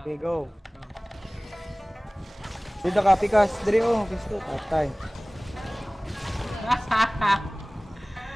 Okay, go. Dito ka, pikas. Diri oh, pisto. Patay.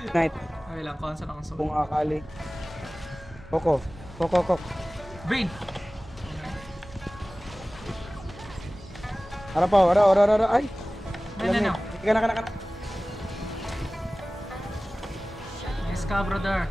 Night. Ay lang, konsa lang Kung sumo. akali. Koko. Koko, koko. Brain! Ara pa, ara, ara, ara. Ay. No, no, no. Ika na, kana, kana. Nice ka, brother.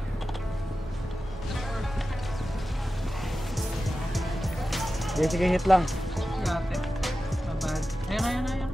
Sige, sige, hit lang. Got it. Not bad. Ayun, ayun, ayun.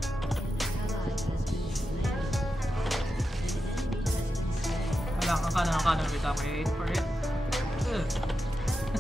Wala, ang kanan, ang kanan. Wait, ako. Wait for it.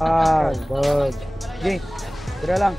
Ah, good. Sige, dira lang.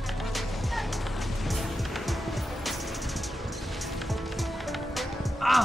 Ah!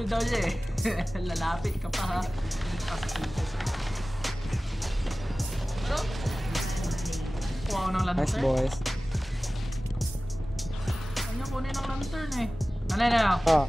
Duol daw siya eh. Lalapit ka pa ha. Kuha ko ng lantern. nice boys. Ano kunin ng lantern eh. Nanay na yun. Ah,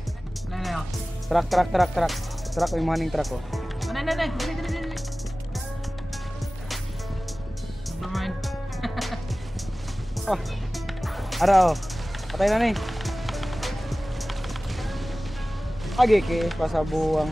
Nanay na yun. truck, truck, truck, truck. Truck, yung maning truck oh. Nanay, nanay. Dali, dali, dali. Never mind. Oh. Ara oh. Patay na ni. Agi ki pasabuang.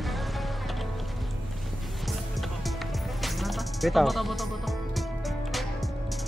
Ta? Bitaw. Boto, boto, boto.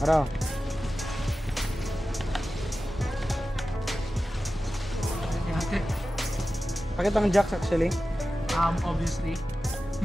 Ara. oh. Yate. Pakita ang jacks actually. Um, obviously.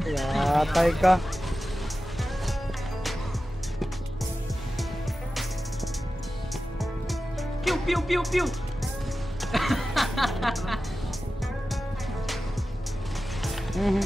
Yatay ka. Pew, pew, pew, pew! Mhm.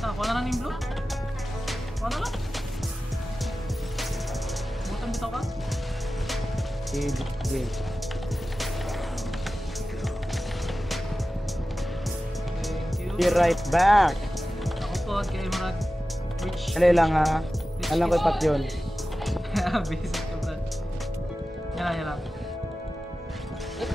Ah, kuha na lang yung blue. Kuha na lang. Butang bitaw ka. Sige, sige. Be right back. Ako po, kay Marag. Which... Dali lang ha. Alam ko pat yun. Basic ka, Brad. Yan lang, yan lang.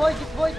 Boy, get boy.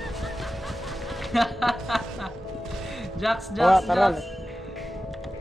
Jax, Jax, taral. Jax.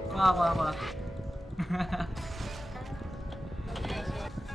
Kuha, kuha, kuha.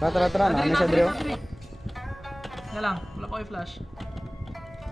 Tara, tara, tara. Adri, drill? adri. Yan lang, wala pa ko flash.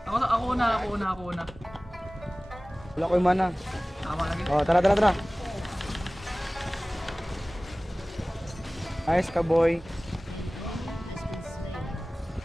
Ako, ako una, ako una, ako una. Wala ko yung mana. Tama lagi. Oh, tara, tara, tara. Nice ka, boy.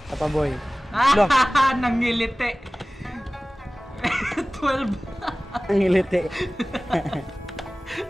Tapa, boy. Ah, nangilite. 12. Ang ngiliti.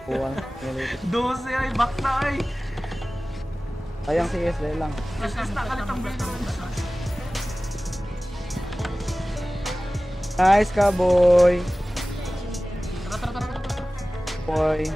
Puwang ngiliti. 12 ay, back na ay. Sayang si S, dali lang. Mas na kalit ang beta. Nice ka, boy. Tara. Boy.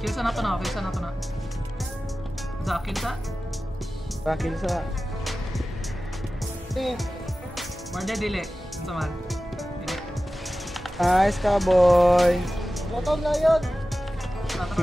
Kilsa na to na, kilsa na to na. Za, kilsa? Rakil sa... Eh, Marde, dili. Ano man? Dili. Nice ka, boy. bottom na yun.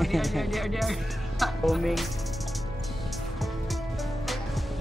DR, DR, DR. Homing.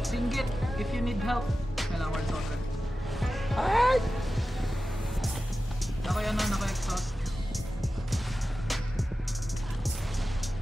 Singgit, if you need help. Kailangan word soccer. Ay! Ako yan na, ako exhaust.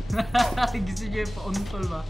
Gusto niyo yung pauntol ba?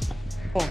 Oh.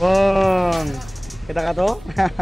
Bong! Kita ka to?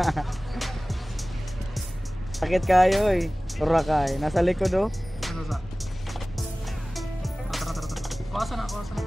Sakit kayo eh. Turakay. Nasa likod oh. Ano sa? Ah, Tara, tara, tara. Kuwasa na, kuwasa na.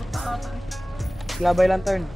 Buta ata. Labay lantern.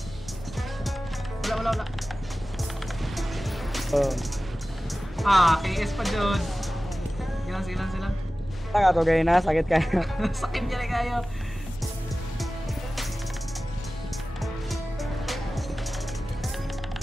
Wala, wala, wala. Oh. Ah, KS pa dyan. Sige lang, sige lang, sige lang. Taka to gay na. Sakit kayo. Sakit niya na kayo.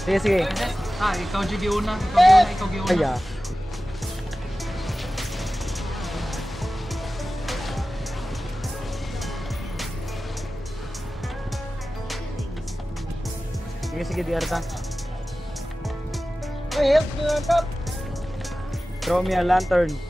Sige, sige. Ah, ikaw Jugi una. Ikaw Giuna, ikaw Giuna. Ay ah. Sige, sige, di arta. May help na lang top. Throw me a lantern.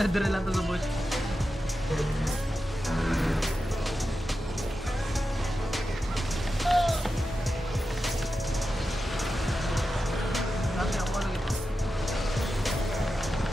Dire lang to sa bush.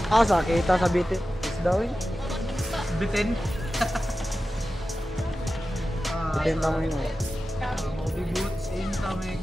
Ah, sakita sa bitin. Is daw eh. Bitin. Ah, Bitin tamo yun. eh. Moby boots incoming.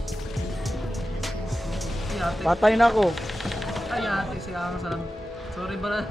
Si ate. Patay na ako. Ay ate, si Angsan. Sorry man.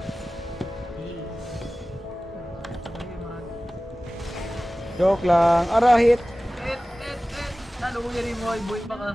Joke lang. Arahit. Et, et, et. Naluya ni mo, boy pa ka.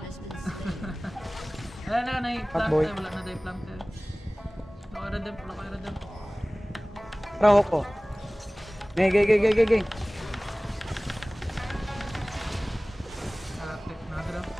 Wala na, na plant boy. eh. Wala na tayo plant kayo redem, wala kayo redem. Raho ko. Gay, gay, gay, gay, gay, gay.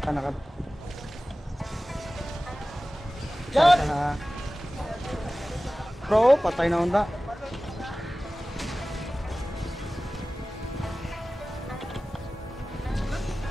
Sana ka. Yan! Bro, patay na onda.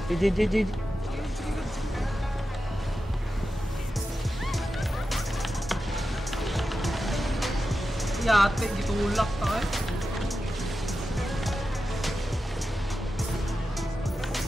GG, GG. Ay ate, gitulak ta eh.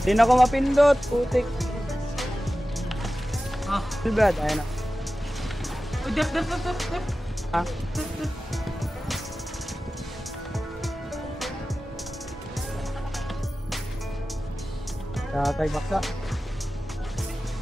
Di na ako mapindot. Putik. Ah, Feel bad. Ayun na. uy, def, def, def, def, def, Ha? def, def. Tatay baksa.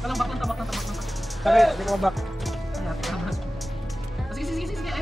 Walang back lang, tabak tabak tabak. Sakit, di ko mabak.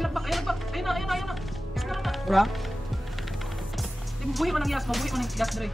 Ayun na, ayun na, ayun na. Isa na lang na. Wala? Di, mabuhi mo ng gas, mabuhi mo ng gas dire.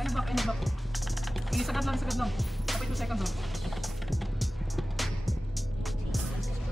Ay lagbak, ay lagbak. Sige, sagad lang, sagad lang. Kapit 2 seconds oh.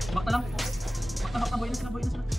Back na lang. Back na, back na, buhay na sila, buhay na sila.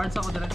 Wards ako dire.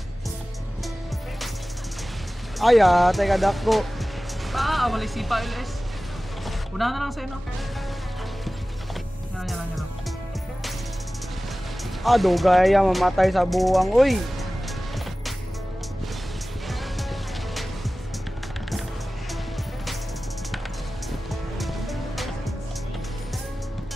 Ay, ah, teka, dako. Ah, wala sipa LS. Unahan na lang sa'yo, no? Yan, yan, yan, yan. Ah, dugaya, mamatay sa buwang. Uy!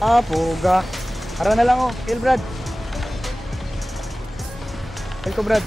Ah, puga. Ara na lang oh. Kill, Brad. Kill ko, Brad.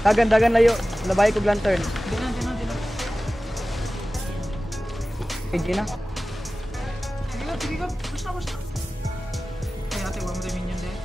Dagan, dagan layo. Labay ko lantern. Di na, di na, di na. KG na. Sige ka, sige ka. Push na. Ay, ate, huwag mo tayo minion din.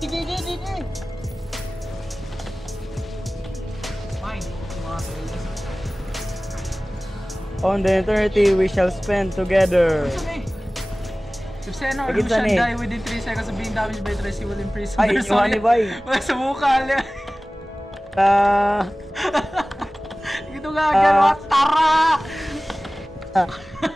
Sige! Fine. Mga sa. On the eternity, we shall spend together. Na eh. If Senna or Lucian die within 3 seconds of being damaged by trace, he will imprison Ay, their soul. ba? Wala sa mukha niya. Ah, Ito nga, agad, Ah. what? Tara!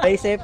stay safe.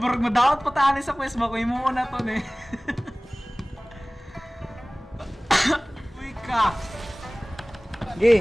Barag madawat pa tali sa quest mo, kuya mo muna to eh. Uy ka! Sige.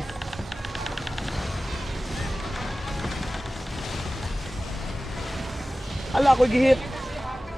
Ala, ako gihit.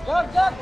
Jog, jog!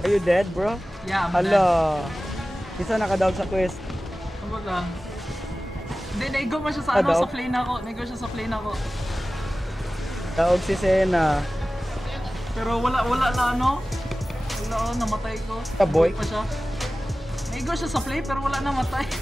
Are you dead, bro? Yeah, I'm dead. Ala. Isa nakadaog sa quest. Kumbaga. Hindi, naigo mo siya sa Ah, ano, sa plane ako. Naigo siya sa plane ako. Daog si Sena. Pero wala, wala na ano. Wala oh, namatay ko. Ah, boy. Buhay pa siya. Naigo siya sa plane pero wala namatay.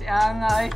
si Angay.